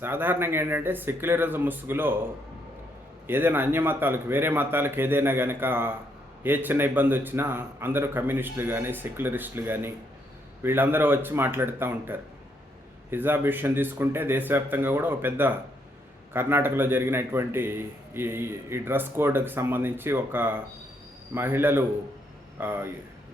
సాధారణంగా ఏంటంటే సెక్యులరిజం ముసుగులో ఏదైనా అన్య మతాలకు వేరే మతాలకు ఏదైనా కనుక ఏ చిన్న ఇబ్బంది వచ్చినా అందరూ కమ్యూనిస్టులు కానీ సెక్యులరిస్టులు కానీ వీళ్ళందరూ వచ్చి మాట్లాడుతూ ఉంటారు. హిజాబ్ విషయం తీసుకుంటే దేశవ్యాప్తంగా కూడా ఒక పెద్ద కర్ణాటకలో జరిగినటువంటి ఈ ఈ డ్రెస్ కోడ్కి సంబంధించి ఒక మహిళలు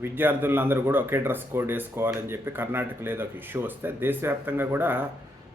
విద్యార్థులందరూ కూడా ఒకే డ్రెస్ కోడ్ వేసుకోవాలని చెప్పి కర్ణాటకలో ఏదో ఒక ఇష్యూ వస్తే దేశవ్యాప్తంగా కూడా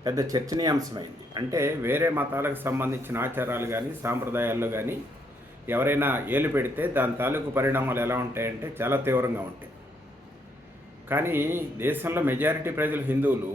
పెద్ద చర్చనీయాంశమైంది. అంటే వేరే మతాలకు సంబంధించిన ఆచారాలు కానీ సాంప్రదాయాల్లో కానీ ఎవరైనా ఏలు పెడితే దాని తాలూకు పరిణామాలు ఎలా ఉంటాయంటే చాలా తీవ్రంగా ఉంటాయి. కానీ దేశంలో మెజారిటీ ప్రజలు హిందువులు.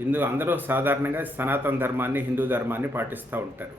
హిందూ అందరూ సాధారణంగా సనాతన ధర్మాన్ని హిందూ ధర్మాన్ని పాటిస్తూ ఉంటారు.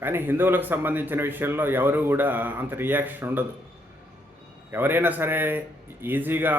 కానీ హిందువులకు సంబంధించిన విషయంలో ఎవరు కూడా అంత రియాక్షన్ ఉండదు. ఎవరైనా సరే ఈజీగా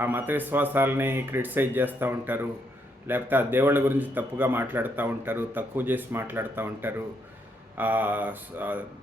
ఆ మత విశ్వాసాలని క్రిటిసైజ్ చేస్తూ ఉంటారు. లేకపోతే ఆ దేవుళ్ళ గురించి తప్పుగా మాట్లాడుతూ ఉంటారు తక్కువ చేసి మాట్లాడుతూ ఉంటారు.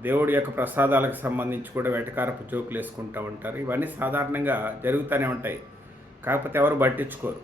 దేవుడి యొక్క ప్రసాదాలకు సంబంధించి కూడా వెటకారపు జోకులు వేసుకుంటూ ఉంటారు. ఇవన్నీ సాధారణంగా జరుగుతూనే ఉంటాయి. కాకపోతే ఎవరు పట్టించుకోరు.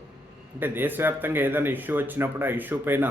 అంటే దేశవ్యాప్తంగా ఏదైనా ఇష్యూ వచ్చినప్పుడు ఆ ఇష్యూ పైన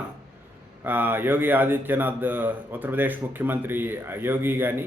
యోగి ఆదిత్యనాథ్ ఉత్తరప్రదేశ్ ముఖ్యమంత్రి యోగి కానీ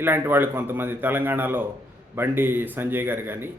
ఇలాంటి వాళ్ళు కొంతమంది తెలంగాణలో బండి సంజయ్ గారు కానీ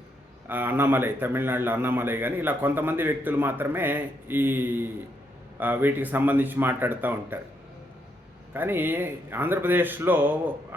అన్నామలై తమిళనాడులో అన్నామలై కానీ ఇలా కొంతమంది వ్యక్తులు మాత్రమే ఈ వీటికి సంబంధించి మాట్లాడుతూ ఉంటారు. కానీ ఆంధ్రప్రదేశ్లో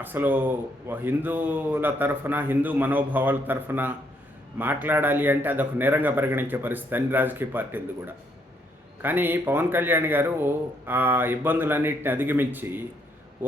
అసలు హిందువుల తరఫున హిందూ మనోభావాల తరఫున మాట్లాడాలి అంటే అదొక నేరంగా పరిగణించే పరిస్థితి అన్ని రాజకీయ పార్టీలు కూడా. కానీ పవన్ కళ్యాణ్ గారు ఆ ఇబ్బందులన్నింటిని అధిగమించి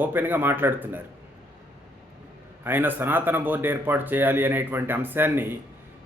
ఓపెన్గా మాట్లాడుతున్నారు. ఆయన సనాతన బోర్డు ఏర్పాటు చేయాలి అనేటువంటి అంశాన్ని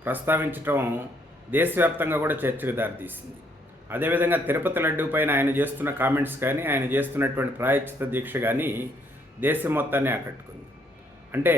ప్రస్తావించటం దేశవ్యాప్తంగా కూడా చర్చకు దారితీసింది. అదేవిధంగా తిరుపతి లడ్డు పైన ఆయన చేస్తున్న కామెంట్స్ కానీ ఆయన చేస్తున్నటువంటి ప్రాయశ్చిత దీక్ష కానీ దేశం మొత్తాన్ని ఆకట్టుకుంది. అంటే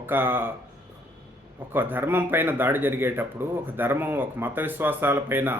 ఒక ఒక ధర్మం పైన దాడి జరిగేటప్పుడు ఒక ధర్మం ఒక మత విశ్వాసాల పైన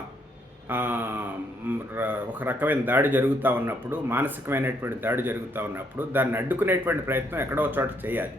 ఒక రకమైన దాడి జరుగుతూ ఉన్నప్పుడు మానసికమైనటువంటి దాడి జరుగుతూ ఉన్నప్పుడు దాన్ని అడ్డుకునేటువంటి ప్రయత్నం ఎక్కడో చోట చేయాలి.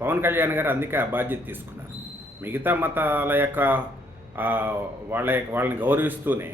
పవన్ కళ్యాణ్ గారు అందుకే ఆ బాధ్యత తీసుకున్నారు. మిగతా మతాల యొక్క వాళ్ళ యొక్క వాళ్ళని గౌరవిస్తూనే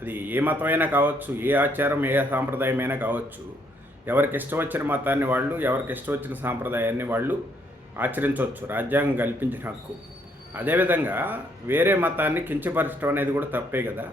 అది ఏ మతమైనా కావచ్చు ఏ ఆచారం ఏ సాంప్రదాయమైనా కావచ్చు ఎవరికి ఇష్టం వచ్చిన మతాన్ని వాళ్ళు ఎవరికి ఇష్టం వచ్చిన సాంప్రదాయాన్ని వాళ్ళు ఆచరించవచ్చు రాజ్యాంగం కల్పించిన హక్కు. అదేవిధంగా వేరే మతాన్ని కించపరచడం అనేది కూడా తప్పే కదా.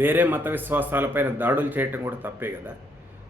వేరే మత విశ్వాసాలపైన దాడులు చేయటం కూడా తప్పే కదా.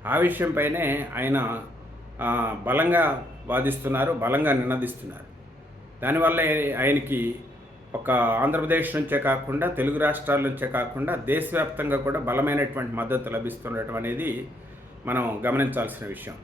ఆ విషయంపైనే ఆయన బలంగా వాదిస్తున్నారు బలంగా నినదిస్తున్నారు. దానివల్ల ఆయనకి ఒక ఆంధ్రప్రదేశ్ నుంచే కాకుండా తెలుగు రాష్ట్రాల నుంచే కాకుండా దేశవ్యాప్తంగా కూడా బలమైనటువంటి మద్దతు లభిస్తుండటం అనేది మనం గమనించాల్సిన విషయం.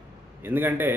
ఎందుకంటే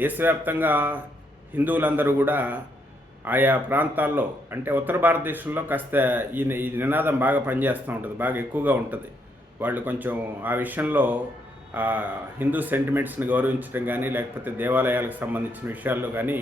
దేశవ్యాప్తంగా హిందువులందరూ కూడా ఆయా ప్రాంతాల్లో అంటే ఉత్తర భారతదేశంలో కాస్త ఈ ఈ నినాదం బాగా పనిచేస్తూ ఉంటుంది బాగా ఎక్కువగా ఉంటుంది. వాళ్ళు కొంచెం ఆ విషయంలో హిందూ సెంటిమెంట్స్ని గౌరవించడం కానీ లేకపోతే దేవాలయాలకు సంబంధించిన విషయాల్లో కానీ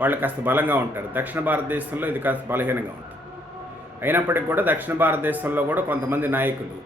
వాళ్ళు కాస్త బలంగా ఉంటారు. దక్షిణ భారతదేశంలో ఇది కాస్త బలహీనంగా ఉంటుంది. అయినప్పటికీ కూడా దక్షిణ భారతదేశంలో కూడా కొంతమంది నాయకులు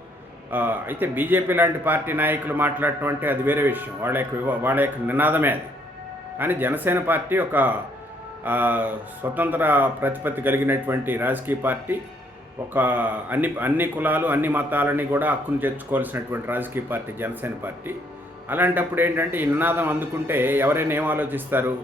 అయితే బీజేపీ లాంటి పార్టీ నాయకులు మాట్లాడటం అంటే అది వేరే విషయం. వాళ్ళ యొక్క వాళ్ళ యొక్క నినాదమే అది. కానీ జనసేన పార్టీ ఒక స్వతంత్ర ప్రతిపత్తి కలిగినటువంటి రాజకీయ పార్టీ ఒక అన్ని అన్ని కులాలు అన్ని మతాలని కూడా హక్కును చేర్చుకోవాల్సినటువంటి రాజకీయ పార్టీ జనసేన పార్టీ. అలాంటప్పుడు ఏంటంటే ఈ నినాదం అందుకుంటే ఎవరైనా ఏం ఆలోచిస్తారు?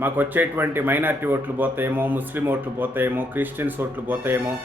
మాకు వచ్చేటువంటి మైనారిటీ ఓట్లు పోతాయేమో ముస్లిం ఓట్లు పోతాయేమో క్రిస్టియన్స్ ఓట్లు పోతాయేమో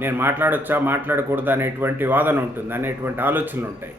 నేను మాట్లాడొచ్చా మాట్లాడకూడదా అనేటువంటి వాదన ఉంటుంది అనేటువంటి ఆలోచనలు ఉంటాయి.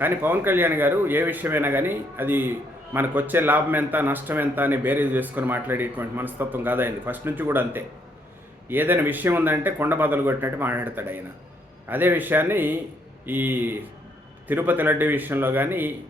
కానీ పవన్ కళ్యాణ్ గారు ఏ విషయమైనా కానీ అది మనకు వచ్చే లాభం ఎంత నష్టం ఎంత అని బేరీజ్ చేసుకొని మాట్లాడేటువంటి మనస్తత్వం కాదైంది. ఫస్ట్ నుంచి కూడా అంతే. ఏదైనా విషయం ఉందంటే కొండ బదులు కొట్టినట్టు మాట్లాడతాడు ఆయన. అదే విషయాన్ని ఈ తిరుపతి లడ్డు విషయంలో కానీ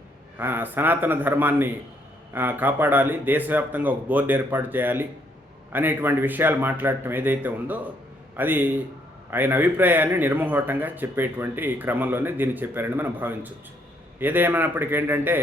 సనాతన ధర్మాన్ని కాపాడాలి దేశవ్యాప్తంగా ఒక బోర్డు ఏర్పాటు చేయాలి అనేటువంటి విషయాలు మాట్లాడటం ఏదైతే ఉందో అది ఆయన అభిప్రాయాన్ని నిర్మోహటంగా చెప్పేటువంటి క్రమంలోనే దీన్ని చెప్పారని మనం భావించవచ్చు ఏదేమైనప్పటికీ ఏంటంటే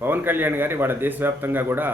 పవన్ కళ్యాణ్ గారి వాళ్ళ దేశవ్యాప్తంగా కూడా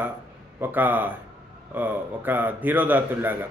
ఒక ఒక ధీరోదాతుల్లాగా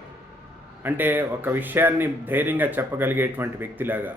అంటే ఒక విషయాన్ని ధైర్యంగా చెప్పగలిగేటువంటి వ్యక్తిలాగా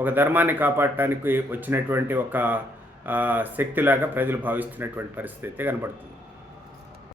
ఒక ధర్మాన్ని కాపాడటానికి వచ్చినటువంటి ఒక శక్తిలాగా ప్రజలు భావిస్తున్నటువంటి పరిస్థితి అయితే కనబడుతుంది.